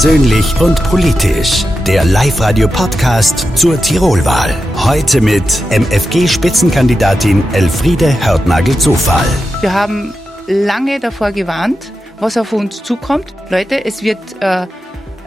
Persönlich und politisch. Der Live-Radio-Podcast zur Tirolwahl. Heute mit MFG-Spitzenkandidatin Elfriede Hörtnagel-Zufall. Wir haben lange davor gewarnt, was auf uns zukommt. Leute, es wird äh,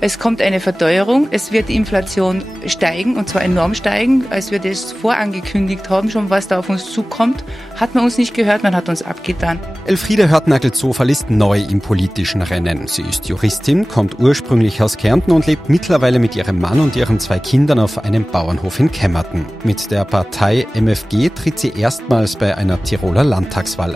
es kommt eine Verteuerung, es wird die Inflation steigen und zwar enorm steigen. Als wir das vorangekündigt haben, schon was da auf uns zukommt, hat man uns nicht gehört, man hat uns abgetan. Elfriede Hörtnagel-Zofall ist neu im politischen Rennen. Sie ist Juristin, kommt ursprünglich aus Kärnten und lebt mittlerweile mit ihrem Mann und ihren zwei Kindern auf einem Bauernhof in Kämmerten. Mit der Partei MFG tritt sie erstmals bei einer Tiroler Landtagswahl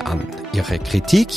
an. Ihre Kritik?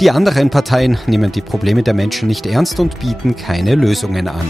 Die anderen Parteien nehmen die Probleme der Menschen nicht ernst und bieten keine Lösungen Sendungen an.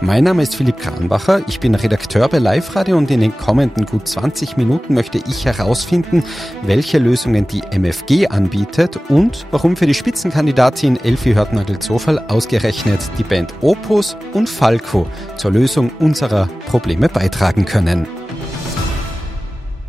Mein Name ist Philipp Kranbacher, ich bin Redakteur bei Live Radio und in den kommenden gut 20 Minuten möchte ich herausfinden, welche Lösungen die MFG anbietet und warum für die Spitzenkandidatin Elfie Hörtnagel-Zofall ausgerechnet die Band Opus und Falco zur Lösung unserer Probleme beitragen können.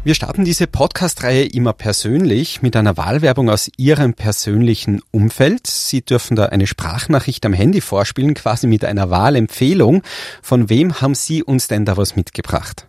Wir starten diese Podcast-Reihe immer persönlich mit einer Wahlwerbung aus Ihrem persönlichen Umfeld. Sie dürfen da eine Sprachnachricht am Handy vorspielen, quasi mit einer Wahlempfehlung. Von wem haben Sie uns denn da was mitgebracht?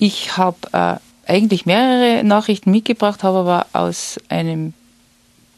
Ich habe äh, eigentlich mehrere Nachrichten mitgebracht, habe aber aus einem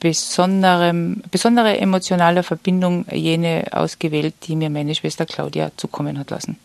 besonderem, besondere emotionaler Verbindung jene ausgewählt, die mir meine Schwester Claudia zukommen hat lassen.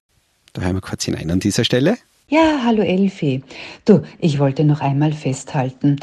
Da hören wir kurz hinein an dieser Stelle. Ja, hallo Elfi. Du, ich wollte noch einmal festhalten,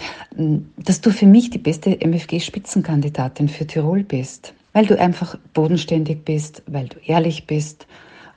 dass du für mich die beste MFG-Spitzenkandidatin für Tirol bist, weil du einfach bodenständig bist, weil du ehrlich bist.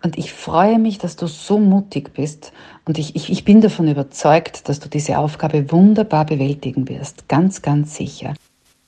Und ich freue mich, dass du so mutig bist. Und ich, ich, ich bin davon überzeugt, dass du diese Aufgabe wunderbar bewältigen wirst. Ganz, ganz sicher.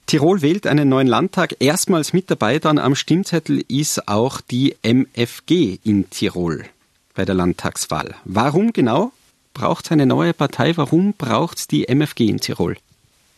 Tirol wählt einen neuen Landtag. Erstmals mit dabei dann am Stimmzettel ist auch die MFG in Tirol bei der Landtagswahl. Warum genau braucht es eine neue Partei? Warum braucht es die MFG in Tirol?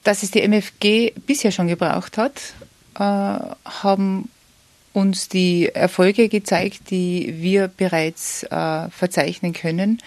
Dass es die MFG bisher schon gebraucht hat, äh, haben uns die Erfolge gezeigt, die wir bereits äh, verzeichnen können.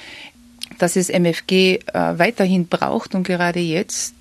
Dass es MFG äh, weiterhin braucht und gerade jetzt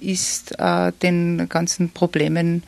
ist den ganzen Problemen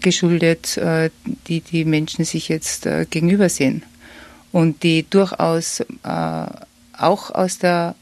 geschuldet, die die Menschen sich jetzt gegenübersehen und die durchaus äh, auch aus der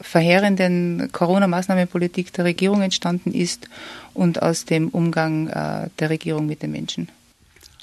verheerenden Corona-Maßnahmenpolitik der Regierung entstanden ist und aus dem Umgang äh, der Regierung mit den Menschen.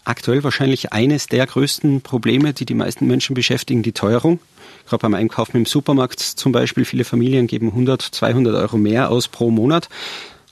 Aktuell wahrscheinlich eines der größten Probleme, die die meisten Menschen beschäftigen, die Teuerung. Gerade beim Einkaufen im Supermarkt zum Beispiel, viele Familien geben 100, 200 Euro mehr aus pro Monat.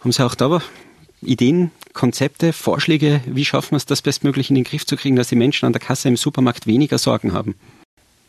Haben Sie auch da Ideen, Konzepte, Vorschläge, wie schaffen wir es, das bestmöglich in den Griff zu kriegen, dass die Menschen an der Kasse im Supermarkt weniger Sorgen haben?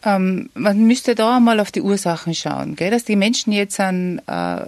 Ähm, man müsste da mal auf die Ursachen schauen, gell? dass die Menschen jetzt an, äh,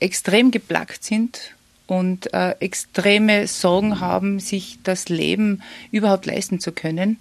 extrem geplagt sind und äh, extreme Sorgen haben, sich das Leben überhaupt leisten zu können,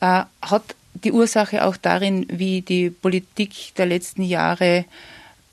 äh, hat die Ursache auch darin, wie die Politik der letzten Jahre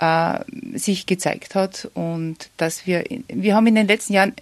äh, sich gezeigt hat und dass wir, wir haben in den letzten Jahren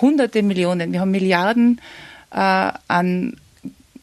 hunderte Millionen, wir haben Milliarden äh, an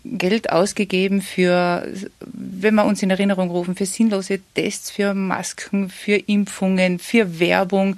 Geld ausgegeben für, wenn wir uns in Erinnerung rufen, für sinnlose Tests, für Masken, für Impfungen, für Werbung.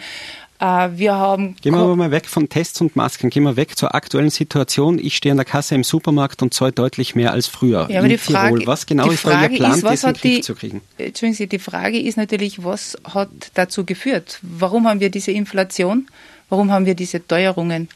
Äh, wir haben Gehen wir aber mal weg von Tests und Masken, gehen wir weg zur aktuellen Situation. Ich stehe an der Kasse im Supermarkt und zahle deutlich mehr als früher. Ja, aber die Frage, Tirol. Was genau ist da Ihr Plan, ist, den Griff zu kriegen? Entschuldigen Sie, die Frage ist natürlich, was hat dazu geführt? Warum haben wir diese Inflation? Warum haben wir diese Teuerungen?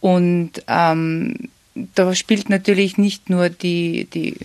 Und ähm, da spielt natürlich nicht nur die, die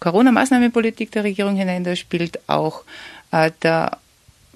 Corona-Maßnahmenpolitik der Regierung hinein, da spielt auch äh, der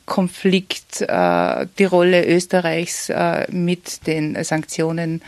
Konflikt, äh, die Rolle Österreichs äh, mit den Sanktionen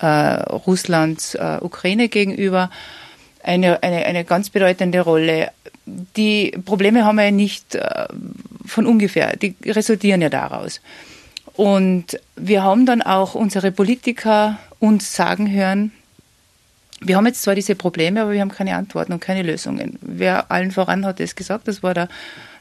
äh, Russlands äh, Ukraine gegenüber eine, eine, eine ganz bedeutende Rolle. Die Probleme haben wir ja nicht äh, von ungefähr, die resultieren ja daraus. Und wir haben dann auch unsere Politiker uns sagen hören, wir haben jetzt zwar diese Probleme, aber wir haben keine Antworten und keine Lösungen. Wer allen voran hat das gesagt, das war der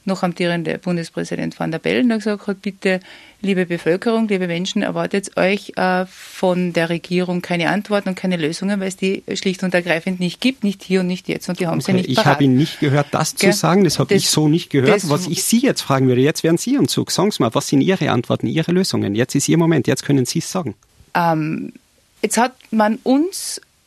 noch amtierende Bundespräsident van der Bellen, der gesagt hat, bitte, liebe Bevölkerung, liebe Menschen, erwartet euch äh, von der Regierung keine Antworten und keine Lösungen, weil es die schlicht und ergreifend nicht gibt, nicht hier und nicht jetzt. Und die haben okay, sie nicht Ich habe ihn nicht gehört, das zu sagen, das habe ich so nicht gehört. Was ich Sie jetzt fragen würde, jetzt werden Sie uns Zug. Sagen Sie mal, was sind Ihre Antworten, Ihre Lösungen? Jetzt ist Ihr Moment, jetzt können Sie es sagen. Ähm, jetzt hat man uns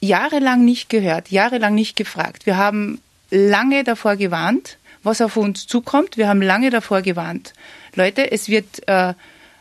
jahrelang nicht gehört, jahrelang nicht gefragt. Wir haben lange davor gewarnt, was auf uns zukommt. Wir haben lange davor gewarnt. Leute, es wird, äh,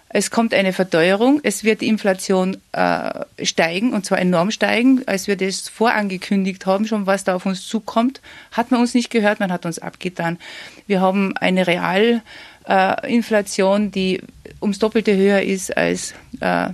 es kommt eine Verteuerung, es wird die Inflation äh, steigen und zwar enorm steigen. Als wir das vorangekündigt haben, schon was da auf uns zukommt, hat man uns nicht gehört, man hat uns abgetan. Wir haben eine Realinflation, äh, die ums Doppelte höher ist als äh,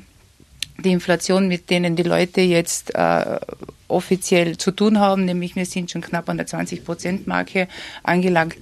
die Inflation, mit denen die Leute jetzt äh, offiziell zu tun haben, nämlich wir sind schon knapp an der 20-Prozent-Marke angelangt.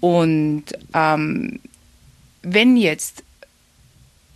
Und ähm, wenn jetzt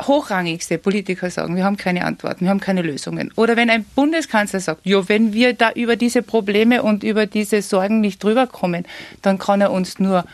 hochrangigste Politiker sagen, wir haben keine Antworten, wir haben keine Lösungen. Oder wenn ein Bundeskanzler sagt, ja, wenn wir da über diese Probleme und über diese Sorgen nicht drüber kommen, dann kann er uns nur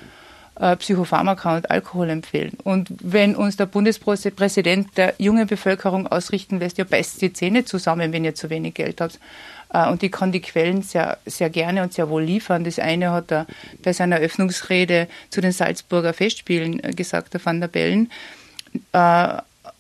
äh, Psychopharmaka und Alkohol empfehlen. Und wenn uns der Bundespräsident der jungen Bevölkerung ausrichten lässt, ja, beißt die Zähne zusammen, wenn ihr zu wenig Geld habt. Äh, und ich kann die Quellen sehr, sehr gerne und sehr wohl liefern. Das eine hat er bei seiner Eröffnungsrede zu den Salzburger Festspielen äh, gesagt, der Van der Bellen,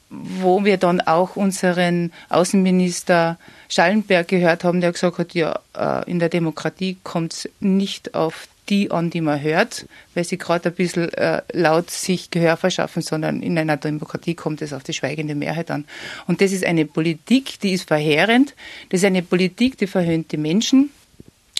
wo wir dann auch unseren Außenminister Schallenberg gehört haben, der gesagt hat, ja, in der Demokratie kommt es nicht auf die an, die man hört, weil sie gerade ein bisschen äh, laut sich Gehör verschaffen, sondern in einer Demokratie kommt es auf die schweigende Mehrheit an. Und das ist eine Politik, die ist verheerend. Das ist eine Politik, die verhöhnt die Menschen.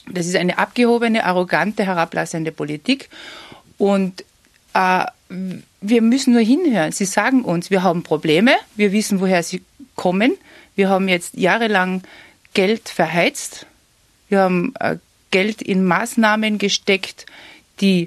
Das ist eine abgehobene, arrogante, herablassende Politik. Und äh, wir müssen nur hinhören. Sie sagen uns, wir haben Probleme, wir wissen, woher sie kommen. Wir haben jetzt jahrelang Geld verheizt. Wir haben äh, Geld in Maßnahmen gesteckt, die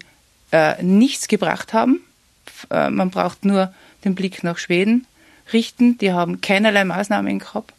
äh, nichts gebracht haben. Äh, man braucht nur den Blick nach Schweden richten. Die haben keinerlei Maßnahmen gehabt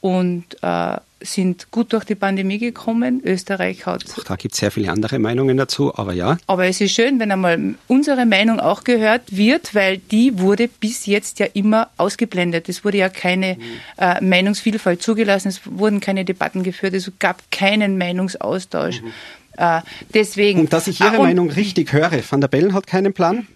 und äh, sind gut durch die Pandemie gekommen. Österreich hat. Auch da gibt es sehr viele andere Meinungen dazu, aber ja. Aber es ist schön, wenn einmal unsere Meinung auch gehört wird, weil die wurde bis jetzt ja immer ausgeblendet. Es wurde ja keine mhm. äh, Meinungsvielfalt zugelassen, es wurden keine Debatten geführt, es gab keinen Meinungsaustausch. Mhm. Äh, deswegen. Und dass ich Ihre ah, Meinung richtig höre, Van der Bellen hat keinen Plan?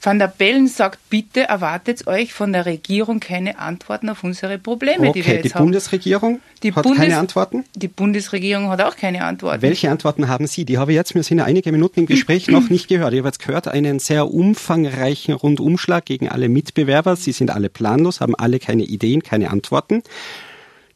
Van der Bellen sagt, bitte erwartet euch von der Regierung keine Antworten auf unsere Probleme, okay, die wir jetzt die haben. Bundesregierung die hat Bundes keine Antworten? Die Bundesregierung hat auch keine Antworten. Welche Antworten haben Sie? Die habe ich jetzt, wir sind einige Minuten im Gespräch, noch nicht gehört. Ich habe jetzt gehört, einen sehr umfangreichen Rundumschlag gegen alle Mitbewerber. Sie sind alle planlos, haben alle keine Ideen, keine Antworten.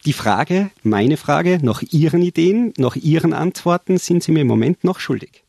Die Frage, meine Frage, nach Ihren Ideen, nach Ihren Antworten sind Sie mir im Moment noch schuldig.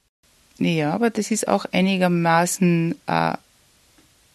Ja, aber das ist auch einigermaßen äh,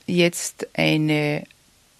jetzt eine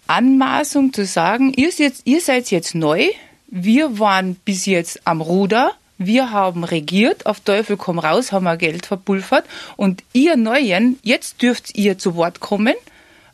Anmaßung zu sagen, ihr, jetzt, ihr seid jetzt neu, wir waren bis jetzt am Ruder, wir haben regiert, auf Teufel komm raus, haben wir Geld verpulvert und ihr Neuen, jetzt dürft ihr zu Wort kommen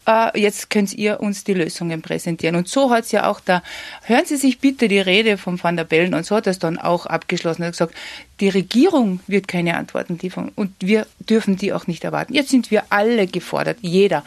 äh, jetzt könnt ihr uns die Lösungen präsentieren. Und so hat es ja auch da, hören Sie sich bitte die Rede von Van der Bellen und so hat es dann auch abgeschlossen. Hat gesagt, die Regierung wird keine Antworten liefern und wir dürfen die auch nicht erwarten. Jetzt sind wir alle gefordert, jeder,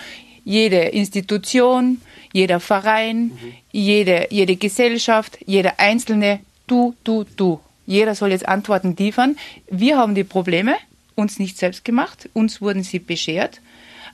jede Institution, jeder Verein, mhm. jede, jede Gesellschaft, jeder Einzelne, du, du, du. Jeder soll jetzt Antworten liefern. Wir haben die Probleme, uns nicht selbst gemacht, uns wurden sie beschert.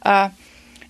Äh,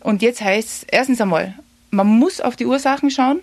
und jetzt heißt es erstens einmal, man muss auf die Ursachen schauen.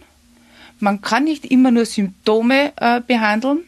Man kann nicht immer nur Symptome äh, behandeln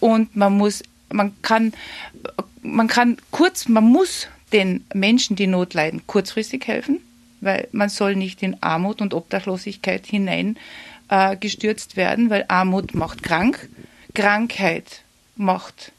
und man muss, man kann, man kann kurz, man muss den Menschen, die Not leiden, kurzfristig helfen, weil man soll nicht in Armut und Obdachlosigkeit hineingestürzt äh, werden, weil Armut macht krank, Krankheit macht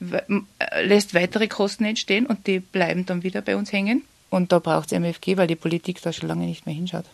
äh, lässt weitere Kosten entstehen und die bleiben dann wieder bei uns hängen. Und da braucht es MFG, weil die Politik da schon lange nicht mehr hinschaut.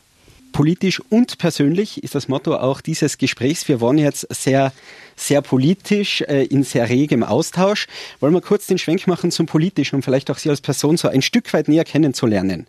Politisch und persönlich ist das Motto auch dieses Gesprächs. Wir waren jetzt sehr, sehr politisch, äh, in sehr regem Austausch. Wollen wir kurz den Schwenk machen zum Politischen, um vielleicht auch Sie als Person so ein Stück weit näher kennenzulernen.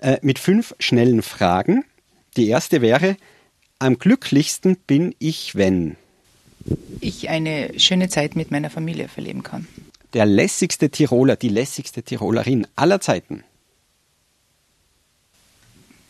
Äh, mit fünf schnellen Fragen. Die erste wäre, am glücklichsten bin ich, wenn ich eine schöne Zeit mit meiner Familie verleben kann. Der lässigste Tiroler, die lässigste Tirolerin aller Zeiten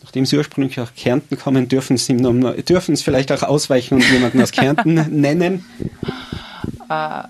nachdem Sie ursprünglich aus Kärnten kommen, dürfen Sie dürfen es vielleicht auch ausweichen und jemanden aus Kärnten nennen? Äh,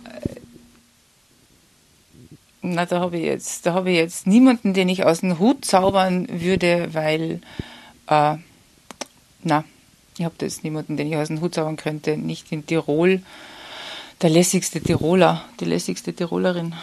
na, da habe ich jetzt, ich jetzt niemanden, den ich aus dem Hut zaubern würde, weil, äh, na, ich habe jetzt niemanden, den ich aus dem Hut zaubern könnte, nicht in Tirol. Der lässigste Tiroler, die lässigste Tirolerin.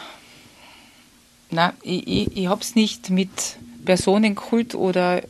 Na, ich, ich, ich habe es nicht mit Personenkult oder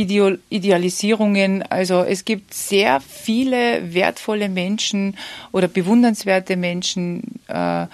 Idealisierungen. Also es gibt sehr viele wertvolle Menschen oder bewundernswerte Menschen. Äh,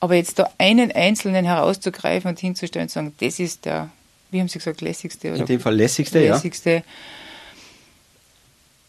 aber jetzt da einen Einzelnen herauszugreifen und hinzustellen und zu sagen, das ist der, wie haben Sie gesagt, lässigste? Oder? In dem Fall lässigste, lässigste. ja.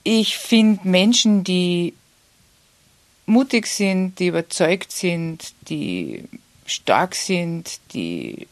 Ich finde Menschen, die mutig sind, die überzeugt sind, die stark sind, die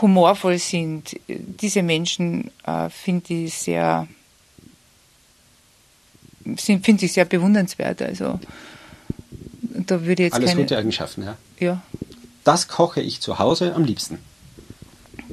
humorvoll sind, diese Menschen äh, finde ich sehr finde ich sehr bewundernswert. Also da würde jetzt Alles keine, gute Eigenschaften, ja. Ja. Das koche ich zu Hause am liebsten.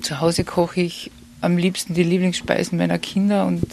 Zu Hause koche ich am liebsten die Lieblingsspeisen meiner Kinder und,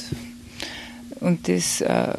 und das äh,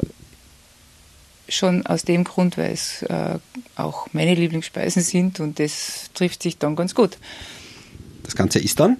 schon aus dem Grund, weil es äh, auch meine Lieblingsspeisen sind und das trifft sich dann ganz gut. Das Ganze ist dann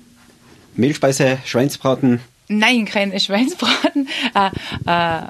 Mehlspeise, Schweinsbraten? Nein, kein Schweinsbraten. Äh, äh,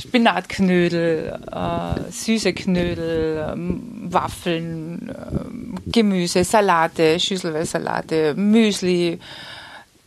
Spinatknödel, äh, süße Knödel, ähm, Waffeln, äh, Gemüse, Salate, Schüsselsalate, Müsli.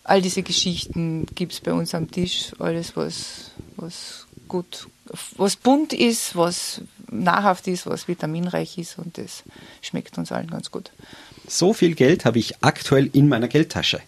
All diese Geschichten gibt es bei uns am Tisch. Alles, was, was gut, was bunt ist, was nahrhaft ist, was vitaminreich ist und das schmeckt uns allen ganz gut. So viel Geld habe ich aktuell in meiner Geldtasche.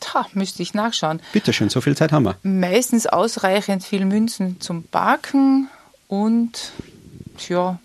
Tja, müsste ich nachschauen. Bitte schön, so viel Zeit haben wir. Meistens ausreichend viel Münzen zum Backen und ja.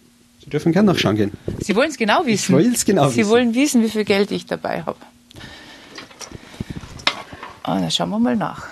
Sie dürfen gerne nachschauen gehen. Sie wollen es genau wissen. Ich will es genau Sie wissen. Sie wollen wissen, wie viel Geld ich dabei habe. Ah, dann schauen wir mal nach.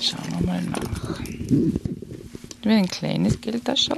Schauen wir mal nach. Ein kleines Geldtaschel.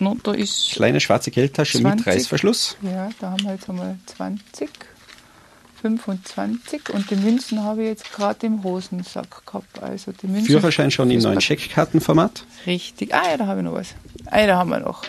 No, da ist Kleine schwarze Geldtasche 20. mit Reißverschluss. Ja, da haben wir jetzt einmal 20, 25 und die Münzen habe ich jetzt gerade im Hosensack gehabt. Also die Münzen Führerschein schon im neuen Scheckkartenformat? Richtig. Ah ja, da habe ich noch was. Ah ja, da haben wir noch.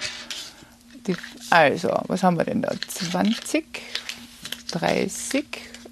Die, also, was haben wir denn da? 20, 30,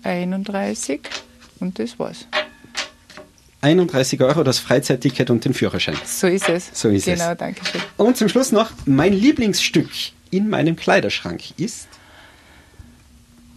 31 und das war's. 31 Euro das Freizeitticket und den Führerschein. So ist es. So ist genau, es. danke schön. Und zum Schluss noch, mein Lieblingsstück in meinem Kleiderschrank ist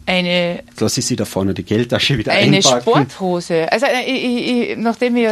eine. Lass ich sie da vorne die Geldtasche wieder eine einpacken. Eine Sporthose. Also äh, ich, ich, nachdem ich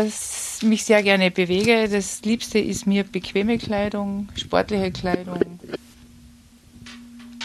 mich sehr gerne bewege, das Liebste ist mir bequeme Kleidung, sportliche Kleidung.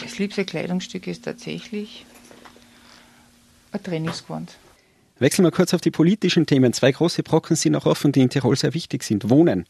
Das liebste Kleidungsstück ist tatsächlich ein Trainingsgewand. Wechseln wir kurz auf die politischen Themen. Zwei große Brocken sind noch offen, die in Tirol sehr wichtig sind. Wohnen.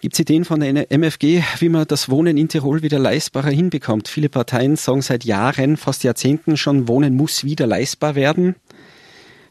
Gibt es Ideen von der MFG, wie man das Wohnen in Tirol wieder leistbarer hinbekommt? Viele Parteien sagen seit Jahren, fast Jahrzehnten schon, Wohnen muss wieder leistbar werden.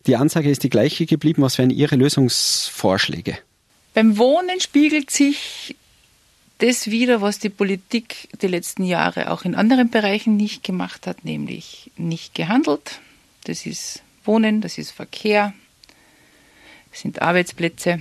Die Ansage ist die gleiche geblieben. Was wären Ihre Lösungsvorschläge? Beim Wohnen spiegelt sich das wieder, was die Politik die letzten Jahre auch in anderen Bereichen nicht gemacht hat, nämlich nicht gehandelt. Das ist Wohnen, das ist Verkehr, das sind Arbeitsplätze.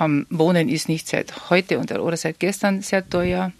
Ähm, Wohnen ist nicht seit heute oder seit gestern sehr teuer.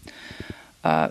Äh,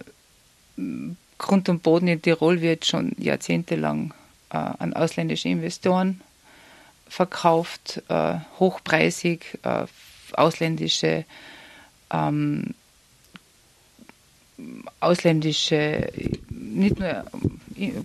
Grund und Boden in Tirol wird schon jahrzehntelang äh, an ausländische Investoren verkauft, äh, hochpreisig, äh, ausländische ähm, ausländische, nicht nur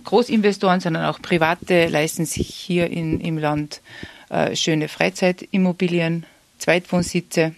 Großinvestoren, sondern auch Private leisten sich hier in, im Land äh, schöne Freizeitimmobilien, Zweitwohnsitze.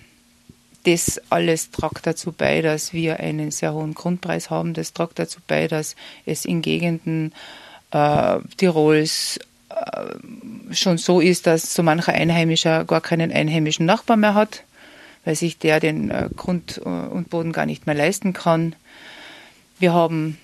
Das alles tragt dazu bei, dass wir einen sehr hohen Grundpreis haben. Das tragt dazu bei, dass es in Gegenden äh, Tirols äh, schon so ist, dass so mancher Einheimischer gar keinen einheimischen Nachbar mehr hat, weil sich der den äh, Grund äh, und Boden gar nicht mehr leisten kann. Wir haben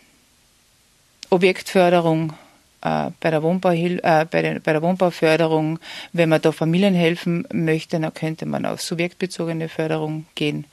Objektförderung äh, bei, der äh, bei, der, bei der Wohnbauförderung. Wenn man da Familien helfen möchte, dann könnte man auf subjektbezogene Förderung gehen.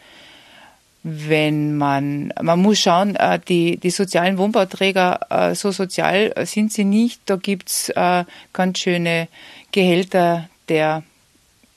Wenn man, man muss schauen, äh, die, die sozialen Wohnbauträger, äh, so sozial sind sie nicht. Da gibt's äh, ganz schöne Gehälter der,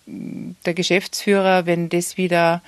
der Geschäftsführer, wenn das wieder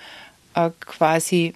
quasi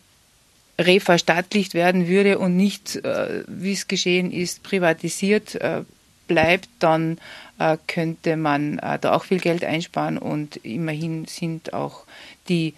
reverstaatlicht werden würde und nicht, äh, wie es geschehen ist, privatisiert äh, bleibt, dann äh, könnte man äh, da auch viel Geld einsparen und immerhin sind auch die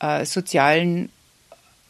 äh, sozialen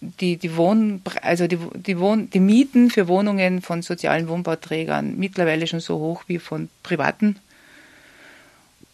die, die, Wohn, also die, die, Wohn, die Mieten für Wohnungen von sozialen Wohnbauträgern mittlerweile schon so hoch wie von privaten.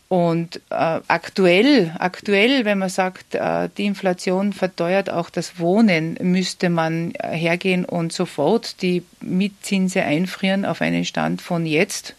Und äh, aktuell, aktuell, wenn man sagt, äh, die Inflation verteuert auch das Wohnen, müsste man hergehen und sofort die Mietzinse einfrieren auf einen Stand von jetzt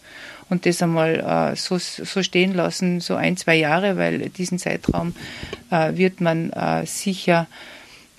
und das einmal äh, so, so stehen lassen, so ein, zwei Jahre, weil diesen Zeitraum äh, wird man äh, sicher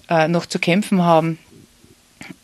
äh, noch zu kämpfen haben.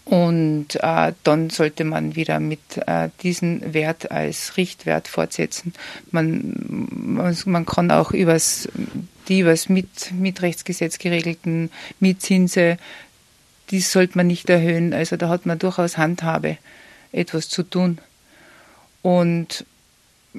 Und äh, dann sollte man wieder mit äh, diesem Wert als Richtwert fortsetzen. Man, man, kann auch übers, die übers mit, Mietrechtsgesetz geregelten Mietzinse, die sollte man nicht erhöhen. Also da hat man durchaus Handhabe, etwas zu tun. Und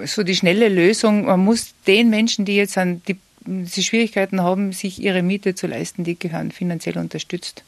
so die schnelle Lösung, man muss den Menschen, die jetzt an die sie Schwierigkeiten haben, sich ihre Miete zu leisten, die gehören finanziell unterstützt.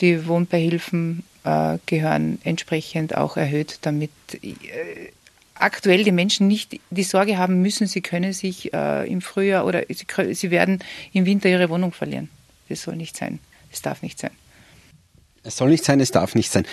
Die Wohnbeihilfen äh, gehören entsprechend auch erhöht, damit äh, aktuell die Menschen nicht die Sorge haben müssen, sie können sich äh, im Frühjahr oder sie, sie werden im Winter ihre Wohnung verlieren. Das soll nicht sein. Das darf nicht sein. Es soll nicht sein, es darf nicht sein.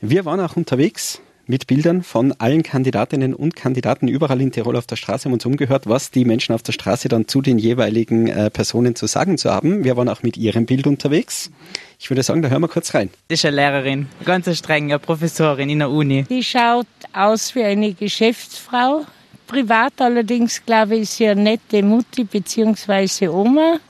Wir waren auch unterwegs mit Bildern von allen Kandidatinnen und Kandidaten überall in Tirol auf der Straße haben uns umgehört, was die Menschen auf der Straße dann zu den jeweiligen äh, Personen zu sagen zu haben. Wir waren auch mit ihrem Bild unterwegs. Ich würde sagen, da hören wir kurz rein. Das ist eine Lehrerin, ganz streng, eine Professorin in der Uni. Die schaut aus wie eine Geschäftsfrau, Privat allerdings, glaube ich, ist sie eine nette Mutti bzw. Oma.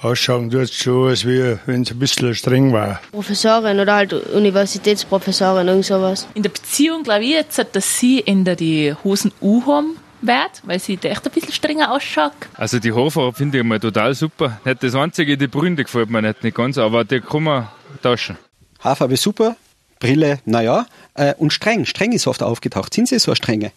Ausschauen tut es schon, als wie wenn sie ein bisschen streng war. Professorin oder halt Universitätsprofessorin, irgend sowas. In der Beziehung glaube ich jetzt, dass sie in der die Hosen U haben wird, weil sie echt ein bisschen strenger ausschaut. Also die Haarfarbe finde ich mal total super. Nicht das einzige, die Bründe gefällt mir nicht, nicht ganz, aber die kann man tauschen. Haarfarbe super, Brille, naja. Äh, und streng, streng ist oft aufgetaucht. Sind Sie so strenge?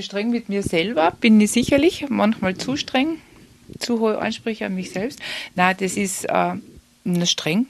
Streng mit mir selber bin ich sicherlich, manchmal zu streng, zu hohe Ansprüche an mich selbst. Na, das ist äh, streng.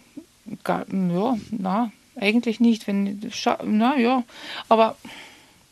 Gar, ja, na, eigentlich nicht. Wenn, na ja, aber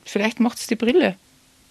vielleicht macht es die Brille.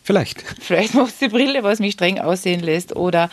Vielleicht. Vielleicht macht es die Brille, was mich streng aussehen lässt. Oder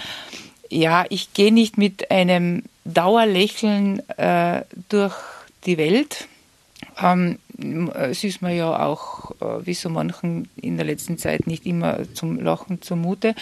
ja, ich gehe nicht mit einem Dauerlächeln äh, durch die Welt. Ähm, es ist mir ja auch, äh, wie so manchen in der letzten Zeit, nicht immer zum Lachen zumute.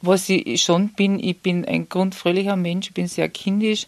Was ich schon bin, ich bin ein grundfröhlicher Mensch, ich bin sehr kindisch.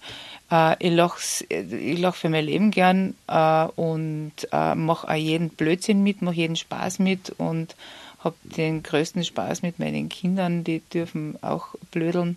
Äh, ich lache ich lach für mein Leben gern äh, und mache auch jeden Blödsinn mit, mache jeden Spaß mit und habe den größten Spaß mit meinen Kindern. Die dürfen auch blödeln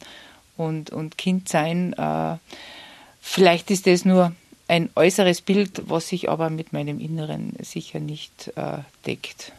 und, und Kind sein. Vielleicht ist das nur ein äußeres Bild, was sich aber mit meinem Inneren sicher nicht äh, deckt.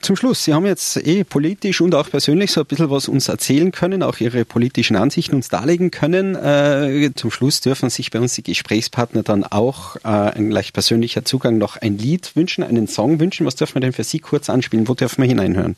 Zum Schluss, Sie haben jetzt eh politisch und auch persönlich so ein bisschen was uns erzählen können, auch Ihre politischen Ansichten uns darlegen können. Äh, zum Schluss dürfen sich bei uns die Gesprächspartner dann auch äh, ein gleich persönlicher Zugang noch ein Lied wünschen, einen Song wünschen. Was dürfen wir denn für Sie kurz anspielen? Wo dürfen wir hineinhören?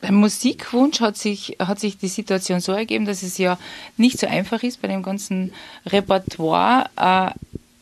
Beim Musikwunsch hat sich, hat sich die Situation so ergeben, dass es ja nicht so einfach ist, bei dem ganzen Repertoire äh,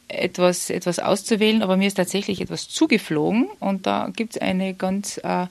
etwas, etwas auszuwählen, aber mir ist tatsächlich etwas zugeflogen und da gibt es eine ganz äh,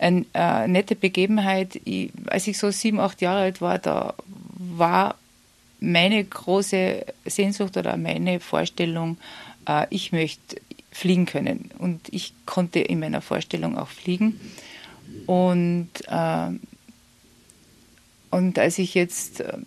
eine, äh, nette Begebenheit. Ich, als ich so sieben, acht Jahre alt war, da war meine große Sehnsucht oder meine Vorstellung, äh, ich möchte fliegen können. Und ich konnte in meiner Vorstellung auch fliegen. Und, äh, und als ich jetzt äh,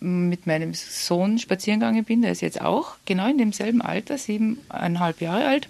mit meinem Sohn spazieren gegangen bin, der ist jetzt auch genau in demselben Alter, siebeneinhalb Jahre alt,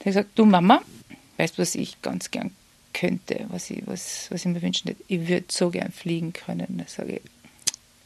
der hat gesagt, du Mama, weißt du, was ich ganz gern könnte, was ich, was, was ich mir wünschen würde? Ich würde so gern fliegen können. Da sage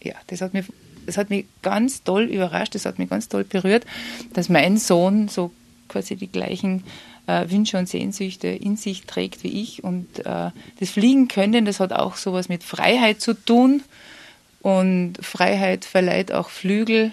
ich, ja, das hat, mich, das hat mich ganz toll überrascht, das hat mich ganz toll berührt, dass mein Sohn so quasi die gleichen äh, Wünsche und Sehnsüchte in sich trägt wie ich. Und äh, das Fliegen können, das hat auch sowas mit Freiheit zu tun. Und Freiheit verleiht auch Flügel.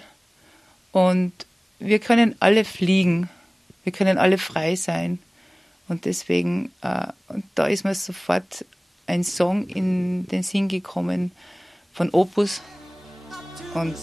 Und wir können alle fliegen. Wir können alle frei sein. Und deswegen, äh, und da ist mir sofort ein Song in den Sinn gekommen von Opus. Und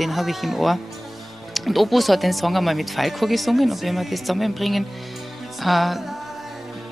den habe ich im Ohr. Und Opus hat den Song einmal mit Falco gesungen. Und wenn wir das zusammenbringen, äh,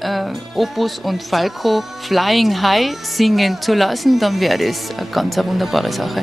äh, Opus und Falco Flying High singen zu lassen, dann wäre das eine ganz eine wunderbare Sache.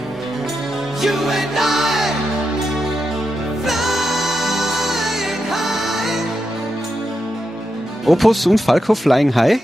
Opus und Falco Flying High.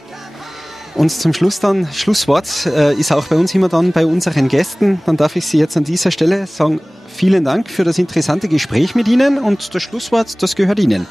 Und zum Schluss dann, Schlusswort äh, ist auch bei uns immer dann bei unseren Gästen. Dann darf ich Sie jetzt an dieser Stelle sagen, vielen Dank für das interessante Gespräch mit Ihnen und das Schlusswort, das gehört Ihnen.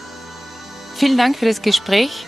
Vielen Dank für das Gespräch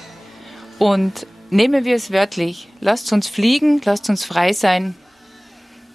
und nehmen wir es wörtlich. Lasst uns fliegen, lasst uns frei sein.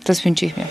Das wünsche ich mir.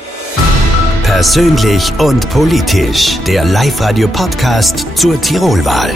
Persönlich und politisch. Der Live-Radio-Podcast zur Tirolwahl.